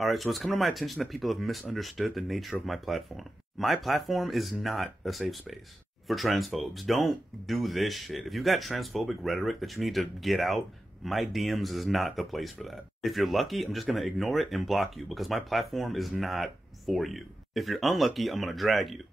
Alright, so it's come to my attention that people have misunderstood the nature of my platform. My platform is not a safe space for transphobes. Don't do this shit. If you got transphobic rhetoric that you need to get out, my DMs is not the place for that. If you're lucky, I'm just gonna ignore it and block you because my platform is not for you. If you're unlucky, I'm gonna drag you.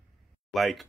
Like,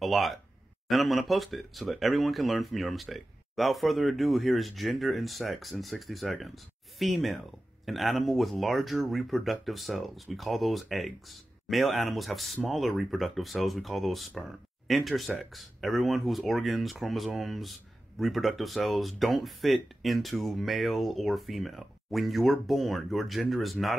a lot. Then I'm gonna post it so that everyone can learn from your mistake. Without further ado, here is gender and sex in 60 seconds. Female, an animal with larger reproductive cells. We call those eggs. Male animals have smaller reproductive cells. We call those sperm intersex. Everyone whose organs, chromosomes, reproductive cells don't fit into male or female. When you're born, your gender is not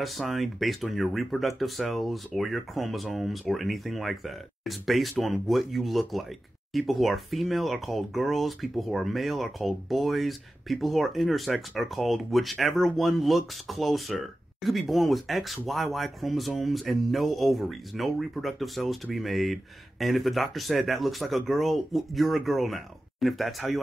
assigned based on your reproductive cells or your chromosomes or anything like that. It's based on what you look like. People who are female are called girls, people who are male are called boys, people who are intersex are called whichever one looks closer. You could be born with X, Y, Y chromosomes and no ovaries, no reproductive cells to be made. And if the doctor said that looks like a girl, you're a girl now. And if that's how you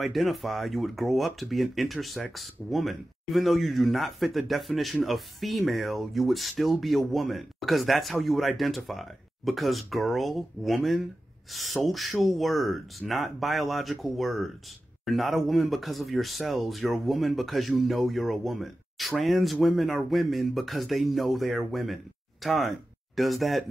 identify, you would grow up to be an intersex woman. Even though you do not fit the definition of female, you would still be a woman because that's how you would identify. Because girl, woman, social words, not biological words. You're not a woman because of your cells, you're a woman because you know you're a woman. Trans women are women because they know they are women. Time. Does that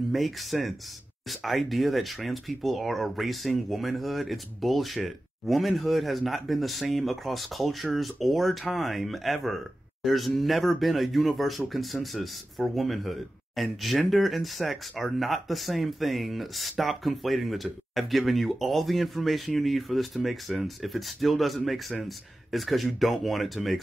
make sense? This idea that trans people are erasing womanhood, it's bullshit. Womanhood has not been the same across cultures or time ever. There's never been a universal consensus for womanhood. And gender and sex are not the same thing. Stop conflating the two. I've given you all the information you need for this to make sense. If it still doesn't make sense, it's because you don't want it to make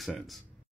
sense.